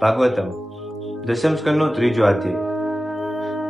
ભાગવતમ, દશમ સ્કંદનો ત્રીજો અધ્યાય.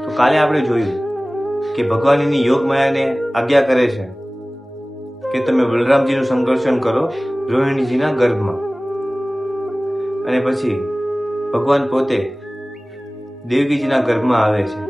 તો કાલે આપણે જોયું કે ભગવાન એની યોગ માયાને આજ્ઞા કરે છે કે તમે બલરામજીનું સંકર્ષણ કરો રોહિણીજીના ગર્ભમાં. અને પછી ભગવાન પોતે દેવકીજીના ગર્ભમાં આવે છે.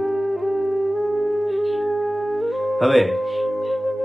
હવે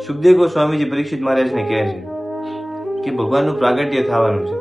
સુખદેવ ગોસ્વામીજી પરીક્ષિત મહારાજને કહે છે કે ભગવાનનું પ્રાગટ્ય થવાનું છે.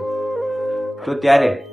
તો ત્યારે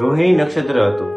રોહિણી નક્ષત્ર હતું.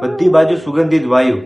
બધી બાજુ સુગંધિત વાયુ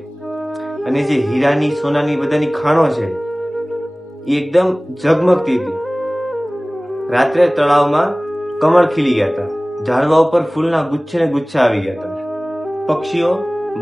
અને જે હીરાની, સોનાની બધાની ખાણો છે, એ એકદમ ઝગમગતી હતી. રાત્રે તળાવમાં કમળ ખીલી ગયા હતા. ઝાડવા ઉપર ફૂલના ગુચ્છે ને ગુચ્છા આવી ગયા હતા. પક્ષીઓ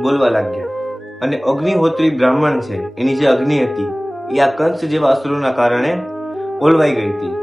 બોલવા લાગ્યા. અને અગ્નિહોત્રી બ્રાહ્મણ છે, એની જે અગ્નિ હતી, એ આ કંસ જેવા અસુરોના કારણે ઓલવાઈ ગઈ હતી.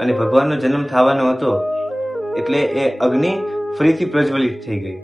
અને ભગવાનનો જન્મ થવાનો હતો, એટલે એ અગ્નિ ફરીથી પ્રજ્વલિત થઈ ગઈ.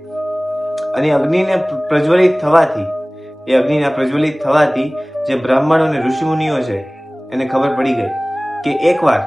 અને અગ્નિને પ્રજ્વલિત થવાથી, એ અગ્નિના પ્રજ્વલિત થવાથી જે બ્રાહ્મણો અને ઋષિમુનિઓ છે, એને ખબર પડી ગઈ કે એકવાર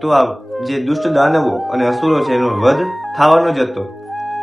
તો આ જે દુષ્ટ દાનવો અને અસુરો છે, એનો વધ થવાનો જ હતો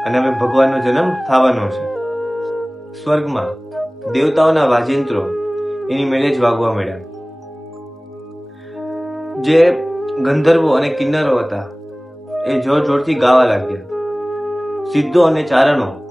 અને હવે ભગવાનનો જન્મ થવાનો છે. સ્વર્ગમાં દેવતાઓના વાજિંત્રો એની મેળે જ વાગવા મળ્યા જે ગંધર્વો અને કિન્નરો હતા એ જોર જોરથી ગાવા લાગ્યા. સિદ્ધો અને ચારણો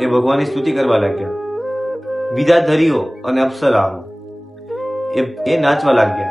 એ ભગવાનની સ્તુતિ કરવા લાગ્યા. વિદાધરીઓ અને અપ્સરાઓ એ એ નાચવા લાગ્યા.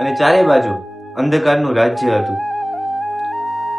અને ચારે બાજુ અંધકારનું રાજ્ય હતું.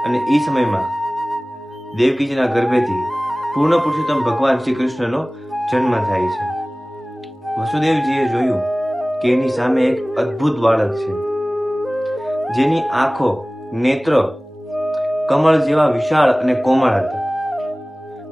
અને એ સમયમાં દેવકીજીના ગર્ભેથી પૂર્ણ પુરુષોત્તમ ભગવાન શ્રી કૃષ્ણનો જન્મ થાય છે. વસુદેવજીએ જોયું કે એની સામે એક અદ્ભુત બાળક છે. જેની આંખો નેત્ર, કમળ જેવા વિશાળ અને કોમળ હતા.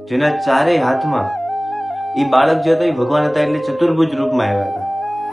જેના ચારેય હાથમાં એ બાળક જે હતા એ ભગવાન હતા એટલે ચતુર્ભુજ રૂપમાં આવ્યા હતા.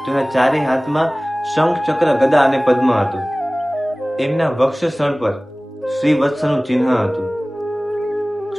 જેના ચારેય હાથમાં શંખ, ચક્ર, ગદા અને પદ્મ હતું. એમના વક્ષસ્થળ પર શ્રી વત્સનું ચિહ્ન હતું.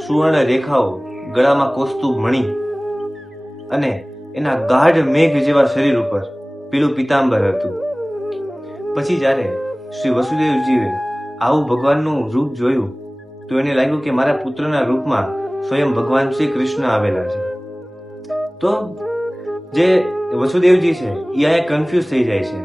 સુવર્ણ રેખાઓ ગળામાં કોસ્તુભ મણી અને એના ગાઢ મેઘ જેવા શરીર ઉપર પીલું પિતાંબર હતું. પછી જ્યારે શ્રી વસુદેવજીએ આવું ભગવાનનું રૂપ જોયું તો એને લાગ્યું કે મારા પુત્રના રૂપમાં સ્વયં ભગવાન શ્રી કૃષ્ણ આવેલા છે. તો જે વસુદેવજી છે એ અહીંયા કન્ફ્યુઝ થઈ જાય છે.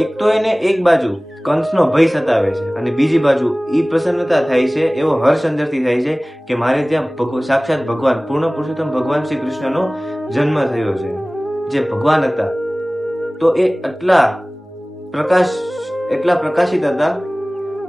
એક તો એને એક બાજુ કંસનો ભય સતાવે છે અને બીજી બાજુ એ પ્રસન્નતા થાય છે, એવો હર્ષ અંદરથી થાય છે કે મારે ત્યાં સાક્ષાત ભગવાન, પૂર્ણ પુરુષોત્તમ ભગવાન શ્રી કૃષ્ણનો જન્મ થયો છે. જે ભગવાન હતા, તો એ એટલા પ્રકાશ, એટલા પ્રકાશિત હતા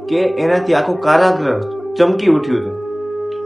કે એનાથી આખું કારાગ્રહ ચમકી ઉઠ્યું હતું.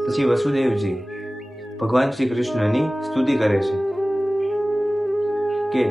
પછી વસુદેવજી ભગવાન શ્રી કૃષ્ણની સ્તુતિ કરે છે કે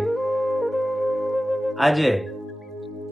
આજે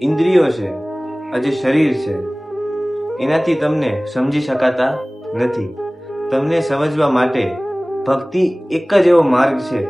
ઇન્દ્રિયો છે, આ જે શરીર છે, એનાથી તમને સમજી શકાતા નથી. તમને સમજવા માટે ભક્તિ એક જ એવો માર્ગ છે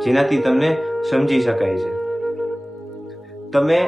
જેનાથી તમને સમજી શકાય છે. તમે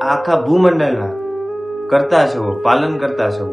આખા ભૂમંડળના કરતા છો પાલન કરતા છો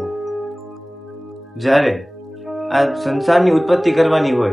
જ્યારે આ સંસારની ઉત્પત્તિ કરવાની હોય,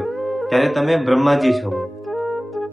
ત્યારે તમે બ્રહ્માજી છો.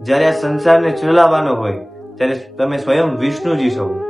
જ્યારે આ સંસારને ચલાવવાનો હોય, ત્યારે તમે સ્વયં વિષ્ણુજી છો.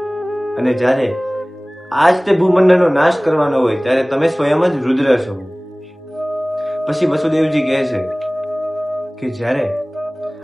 અને જ્યારે આજ તે ભૂમંડળનો નાશ કરવાનો હોય, ત્યારે તમે સ્વયં જ રુદ્ર છો. પછી વસુદેવજી કહે છે કે જ્યારે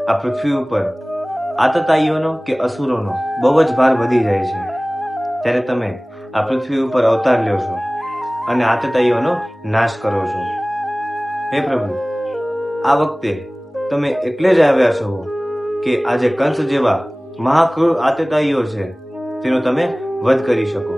આ પૃથ્વી ઉપર આતતાઈઓનો કે અસુરોનો બહુ જ ભાર વધી જાય છે. ત્યારે તમે આ પૃથ્વી ઉપર અવતાર લ્યો છો અને આતતાઈઓનો નાશ કરો છો. હે પ્રભુ, આ વખતે તમે એટલે જ આવ્યા છો કે આજે કંસ જેવા મહાક્રૂર આતતાઈઓ છે, તેનો તમે વધ કરી શકો.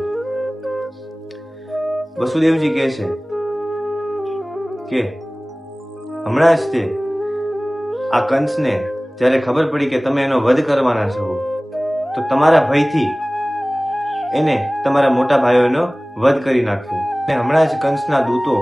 વસુદેવજી કહે છે કે, હમણાં જ તે આ કંસને જ્યારે ખબર પડી કે તમે એનો વધ કરવાના છો, તો તમારા ભયથી એને તમારા મોટા ભાઈઓનો વધ કરી નાખ્યો. અને હમણાં જ કંસના દૂતો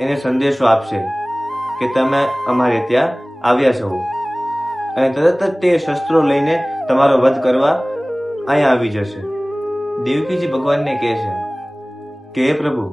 એને સંદેશો આપશે કે તમે અમારે ત્યાં આવ્યા છો. અને તરત જ તે શસ્ત્રો લઈને તમારો વધ કરવા અહીંયા આવી જશે. દેવકીજી ભગવાનને કહે છે કે, હે પ્રભુ,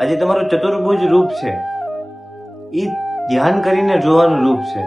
આજે તમારું ચતુર્ભુજ રૂપ છે. એ ધ્યાન કરીને જોવાનું રૂપ છે.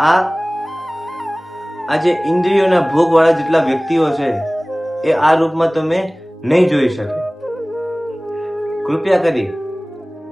આ આ જે ઇન્દ્રિયોના ભોગવાળા જેટલા વ્યક્તિઓ છે, એ આ રૂપમાં તમે નહીં જોઈ શકે. કૃપયા કરી,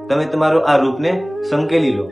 તમે તમારું આ રૂપને સંકેલી લો.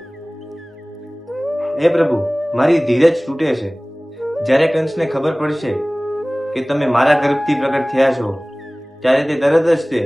હે પ્રભુ, મારી ધીરજ તૂટે છે. જ્યારે કંસને ખબર પડશે કે તમે મારા ગર્ભથી પ્રગટ થયા છો, ત્યારે તે તરત જ તે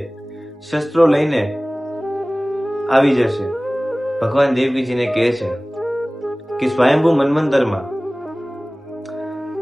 શસ્ત્રો લઈને આવી જશે. ભગવાન દેવકીજીને કહે છે કે સ્વયંભૂ મન્વંતરમાં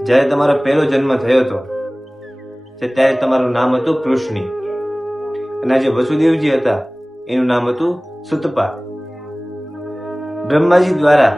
જ્યારે તમારો પહેલો જન્મ થયો હતો ત્યારે તમારું નામ હતું કૃષ્ણી. અને આજે વસુદેવજી હતા, એનું નામ હતું સુતપા. બ્રહ્માજી દ્વારા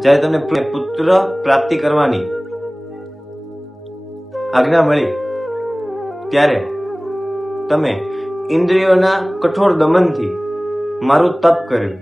જ્યારે તમને પુત્ર પ્રાપ્તિ કરવાની આજ્ઞા મળી, ત્યારે તમે ઇન્દ્રિયોના કઠોર દમનથી મારું તપ કર્યું.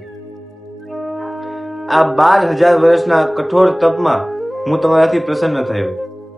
આ બાર હજાર વર્ષના કઠોર તપમાં હું તમારાથી પ્રસન્ન થયો.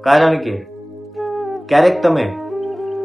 કારણ કે ક્યારેક તમે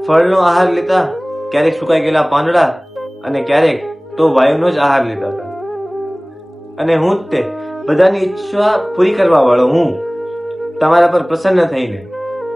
ફળનો આહાર લેતા, ક્યારેક સુકાઈ ગયેલા પાંદડા અને ક્યારેક તો વાયુનો જ આહાર લેતા હતા. અને હું તે બધાની ઈચ્છા પૂરી કરવા વાળો હું. તમારા પર પ્રસન્ન થઈને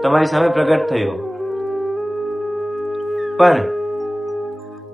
તમારી સામે પ્રગટ થયો. પણ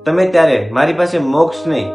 તમે ત્યારે મારી પાસે મોક્ષ નહીં,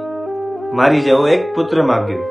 મારી જેવો એક પુત્ર માગ્યો.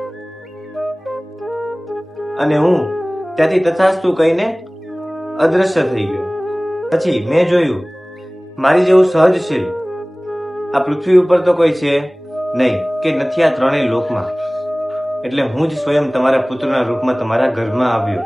અને હું ત્યાંથી તથાસ્તુ કહીને અદ્રશ્ય થઈ ગયો. પછી મેં જોયું, મારી જેવું સહજશીલ આ પૃથ્વી ઉપર તો કોઈ છે નહીં કે નથી આ ત્રણેય લોકમાં. એટલે હું જ સ્વયં તમારા પુત્રના રૂપમાં તમારા ઘરમાં આવ્યો.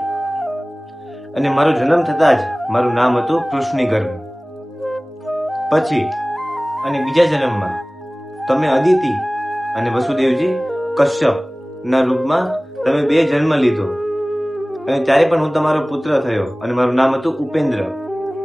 અને મારો જન્મ થતાં જ મારું નામ હતું કૃષ્ણી ગર્ભ પછી અને બીજા જન્મમાં. તમે અદિતિ અને વસુદેવજી કશ્યપ ના રૂપમાં તમે બે જન્મ લીધો. અને ત્યારે પણ હું તમારો પુત્ર થયો અને મારું નામ હતું ઉપેન્દ્ર.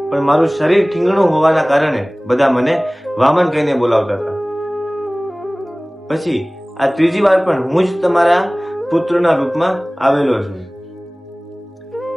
પણ મારું શરીર ઠીંગણું હોવાના કારણે બધા મને વામન કહીને બોલાવતા હતા. પછી આ ત્રીજી વાર પણ હું જ તમારા પુત્રના રૂપમાં આવેલો છું.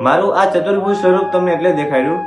મારું આ ચતુર્ભુજ સ્વરૂપ તમને એટલે દેખાડ્યું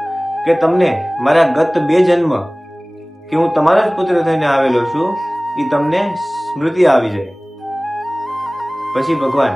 કે તમને મારા ગત બે જન્મ કે હું તમારા જ પુત્ર થઈને આવેલો છું એ તમને સ્મૃતિ આવી જાય. પછી ભગવાન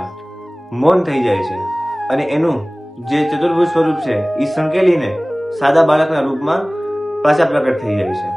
મૌન થઈ જાય છે અને એનું જે ચતુર્ભુજ સ્વરૂપ છે એ સંકેલીને સાદા બાળકના રૂપમાં પાછા પ્રગટ થઈ જાય છે.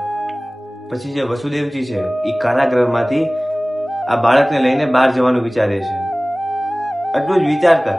પછી જે વસુદેવજી છે એ કારાગ્રહમાંથી આ બાળકને લઈને બહાર જવાનું વિચારે છે. આટલું જ વિચારતા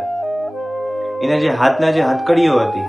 એના જે હાથના જે હથકડીઓ હતી,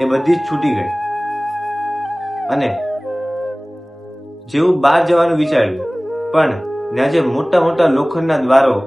એ બધી જ છૂટી ગઈ. અને જેવું બહાર જવાનું વિચાર્યું. પણ ત્યાં જે મોટા મોટા લોખંડના દ્વારો,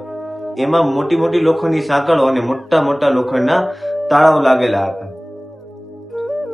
એમાં મોટી મોટી લોખંડની સાંકળો અને મોટા મોટા લોખંડના તાળાઓ લાગેલા હતા.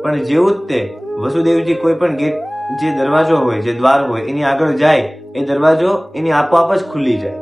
પણ જેવું જ તે, વસુદેવજી કોઈ પણ ગેટ, જે દરવાજો હોય, જે દ્વાર હોય, એની આગળ જાય, એ દરવાજો એની આપોઆપ જ ખુલી જાય.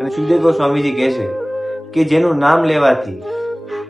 અને સુખદેવ સ્વામીજી કહે છે કે જેનું નામ લેવાથી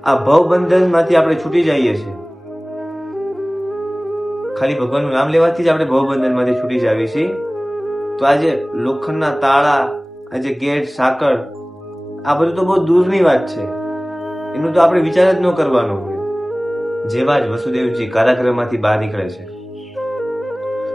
આ ભવબંધનમાંથી આપણે છૂટી જઈએ છીએ. ખાલી ભગવાનનું નામ લેવાથી જ આપણે ભવબંધનમાંથી છૂટી જઈએ છીએ. તો આજે લોખંડના તાળા આજે ગેટ સાકળ આ બધું તો બહુ દૂરની વાત છે. એનું તો આપણે વિચાર જ ન કરવાનો હોય. જેવા જ વસુદેવજી કારાગ્રહમાંથી બહાર નીકળે છે.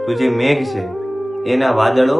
તો જે મેઘ છે, એના વાદળો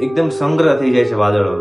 એકદમ સંગ્રહ થઈ જાય છે વાદળો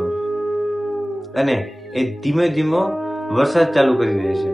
અને એ ધીમે ધીમો વરસાદ ચાલુ કરી દે છે.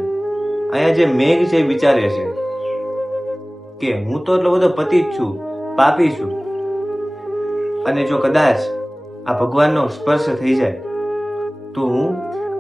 અહીંયા જે મેઘ છે એ વિચારે છે. કે હું તો એટલો બધો પતિત છું, પાપી છું. અને જો કદાચ આ ભગવાનનો સ્પર્શ થઈ જાય, તો હું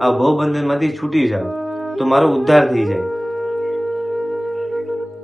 આ બંધનમાંથી છૂટી જાઉં, તો મારો ઉદ્ધાર થઈ જાય.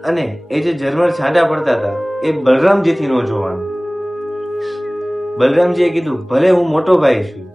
અને એ જે ઝરમર છાંટા પડતા હતા, એ બલરામજીથી ન જોવાનું. બલરામજીએ કીધું, ભલે હું મોટો ભાઈ છું,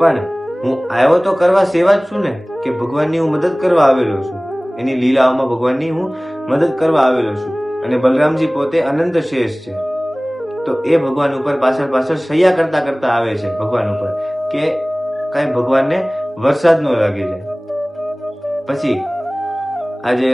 પણ હું આવ્યો તો કરવા સેવા જ છું ને, કે ભગવાનની હું મદદ કરવા આવેલો છું. એની લીલાઓમાં ભગવાનની હું મદદ કરવા આવેલો છું અને બલરામજી પોતે અનંત શેષ છે. તો એ ભગવાન ઉપર પાછળ પાછળ સૈયા કરતા કરતા આવે છે ભગવાન ઉપર, કે કાંઈ ભગવાનને વરસાદ ન લાગી જાય પછી આજે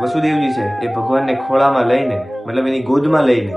વસુદેવજી છે એ ભગવાનને ખોળામાં લઈને, મતલબ એની ગોદમાં લઈને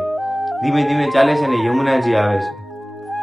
ધીમે ધીમે ચાલે છે ને યમુનાજી આવે છે.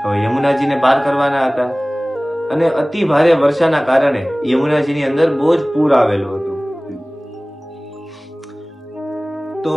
હવે યમુનાજીને પાર કરવાના હતા અને અતિ ભારે વર્ષાના કારણે યમુનાજીની અંદર બહુ જ પૂર આવેલું હતું. તો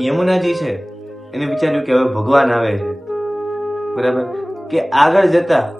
યમુનાજી છે, એને વિચાર્યું કે હવે ભગવાન આવે છે. બરાબર? કે આગળ જતા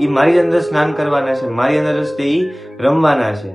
એ મારી અંદર સ્નાન કરવાના છે, મારી અંદર જ તે રમવાના છે.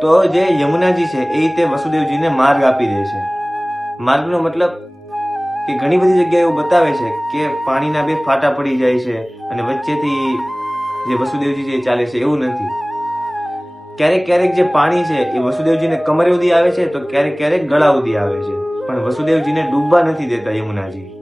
તો જે યમુનાજી છે, એ તે વસુદેવજીને માર્ગ આપી દે છે. માર્ગનો મતલબ કે ઘણી બધી જગ્યાએ એવું બતાવે છે કે પાણીના બે ફાટા પડી જાય છે અને વચ્ચેથી જે વસુદેવજી એ ચાલે છે, એવું નથી. ક્યારેક ક્યારેક જે પાણી છે એ વસુદેવજીને કમરે ઉદી આવે છે, તો ક્યારેક ક્યારેક ગળા ઉદી આવે છે. પણ વસુદેવજીને ડૂબવા નથી દેતા યમુનાજી.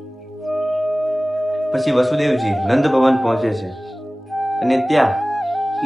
પછી વસુદેવજી નંદ ભવન પહોંચે છે. અને ત્યાં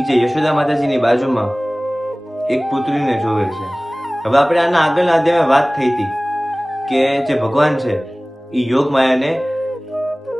એ જે યશોદા માતાજીની બાજુમાં એક પુત્રીને જોવે છે. હવે આપણે આના આગળના અધ્યાયમાં વાત થઈ હતી કે જે ભગવાન છે એ યોગ માયાને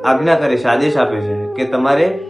આજ્ઞા કરે છે, આદેશ આપે છે કે તમારે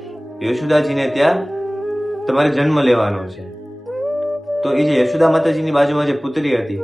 યશોદાજીને ત્યાં તમારે જન્મ લેવાનો છે. તો એ જે યશોદા માતાજીની બાજુમાં જે પુત્રી હતી,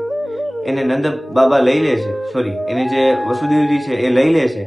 એને નંદ બાબા લઈ લે છે સોરી એને જે વસુદેવજી છે એ લઈ લે છે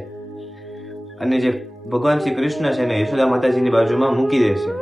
અને જે ભગવાન શ્રી કૃષ્ણ છે એને યશોદા માતાજીની બાજુમાં મૂકી દે છે.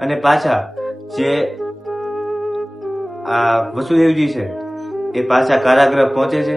અને પાછા જે આ વસુદેવજી છે એ પાછા કારાગ્રહ પહોંચે છે.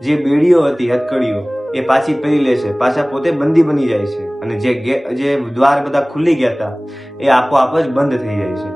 જે બેડીઓ હતી, હથકડીઓ, એ પાછી પહેરી લે છે. પાછા પોતે બંદી બની જાય છે. અને જે જે દ્વાર બધા ખુલી ગયા હતા એ આપોઆપ જ બંધ થઈ જાય છે.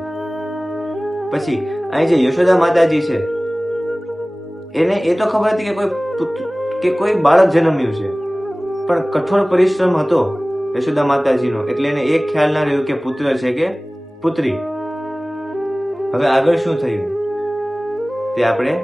પછી, અહીં જે યશોદા માતાજી છે, એને એ તો ખબર હતી કે કોઈ કે કોઈ બાળક જન્મ્યું છે. પણ કઠોર પરિશ્રમ હતો યશોદા માતાજીનો, એટલે એને એક ખ્યાલ ના રહ્યું કે પુત્ર છે કે પુત્રી. હવે આગળ શું થયું? તે આપણે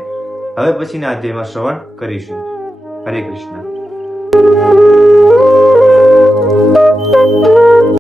હવે પછીના અધ્યાયમાં શ્રવણ કરીશું. હરે કૃષ્ણ.